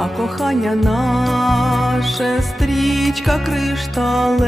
а кохання наше стрічка кришталева,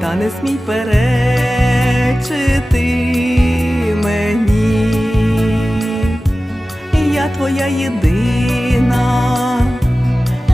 та не смій перечити мені, я твоя єдина,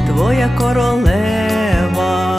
твоя королева,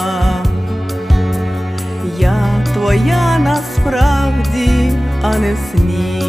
я твоя насправді, а не сні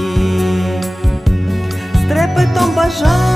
з трепетом бажання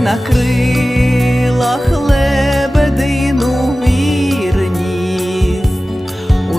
на крилах лебедину вірність,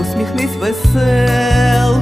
усміхнись веселкою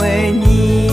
мені.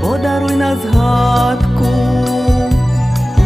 Подаруй на згадку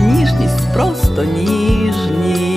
ніжність, просто ніжність,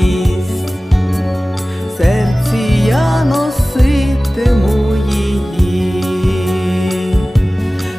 серці я носитиму її,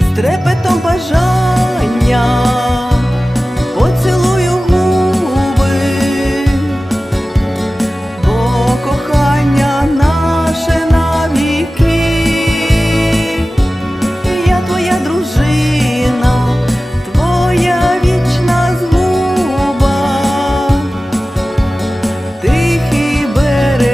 з трепетом бажання 娘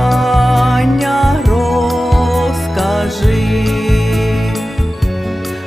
Аня, розкажи,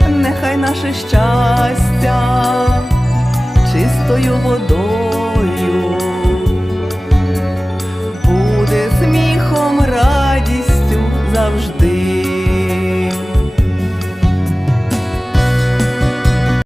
нехай наше щастя чистою водою буде сміхом, радістю завжди.